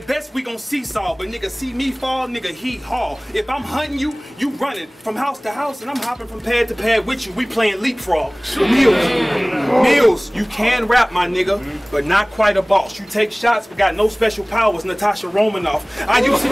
best, we gon' seesaw. But nigga, see me fall, nigga, he haul. If I'm hunting you, you running from house to house, and I'm hopping from pad to pad with you. We playing leapfrog. Millz, Millz, you can rap, my nigga, but not quite a boss. You take shots, but got no special powers. Natasha Romanoff. I used to.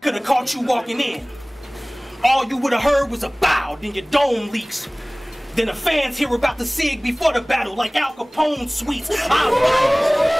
Could have caught you walking in. All you would have heard was a bow, then your dome leaks. Then the fans hear about the SIG before the battle, like Al Capone sweets. I,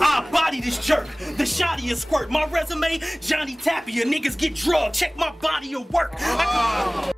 I body this jerk, the shottiest squirt. My resume, Johnny Tapia. Niggas get drugged, check my body of work. I,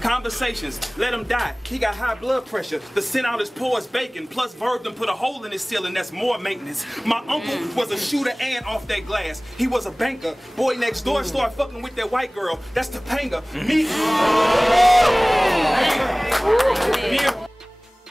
Conversations, let him die. He got high blood pressure. The sent out his poor as bacon. Plus, Verb done put a hole in his ceiling. That's more maintenance. My uncle was a shooter and off that glass. He was a banker. Boy next door started fucking with that white girl. That's Topanga. Me. Me.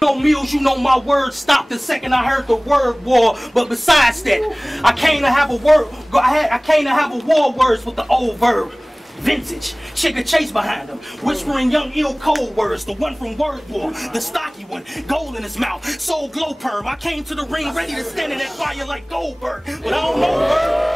No Millz, you know my words stopped the second I heard the word war. But besides that, I came to have a word. I to have a war words with the old verb. Vintage, Chigga Chase behind him, whispering young ill cold words. The one from Word War, the stocky one, gold in his mouth, Soul Glo perm. I came to the ring ready to stand in that fire like Goldberg, but I don't know Bird.